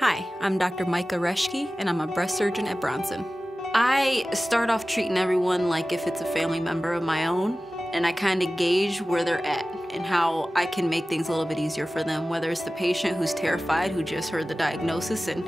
Hi, I'm Dr. Mika Reschke, and I'm a breast surgeon at Bronson. I start off treating everyone like if it's a family member of my own, and I kind of gauge where they're at and how I can make things a little bit easier for them, whether it's the patient who's terrified, who just heard the diagnosis and,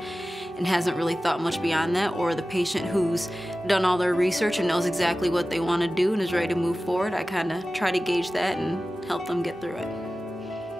and hasn't really thought much beyond that, or the patient who's done all their research and knows exactly what they want to do and is ready to move forward. I kind of try to gauge that and help them get through it.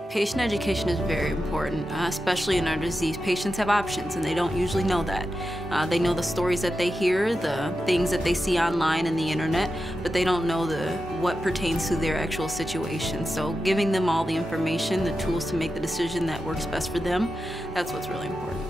Patient education is very important, uh, especially in our disease. Patients have options and they don't usually know that. Uh, they know the stories that they hear, the things that they see online and the internet, but they don't know the what pertains to their actual situation. So giving them all the information, the tools to make the decision that works best for them, that's what's really important.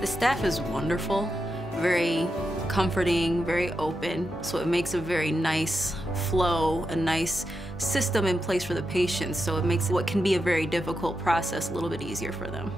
The staff is wonderful, very comforting, very open, so it makes a very nice flow, a nice system in place for the patients, so it makes what can be a very difficult process a little bit easier for them.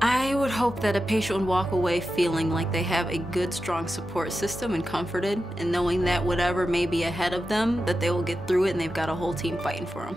I would hope that a patient would walk away feeling like they have a good, strong support system and comforted, and knowing that whatever may be ahead of them, that they will get through it and they've got a whole team fighting for them.